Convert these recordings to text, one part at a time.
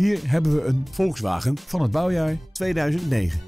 Hier hebben we een Volkswagen van het bouwjaar 2009.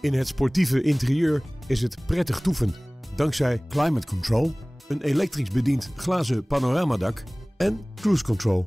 In het sportieve interieur is het prettig toeven dankzij climate control, een elektrisch bediend glazen panoramadak en cruise control.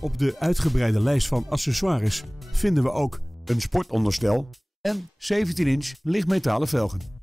Op de uitgebreide lijst van accessoires vinden we ook een sportonderstel en 17-inch lichtmetalen velgen.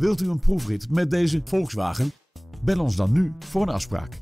Wilt u een proefrit met deze Volkswagen? Bel ons dan nu voor een afspraak.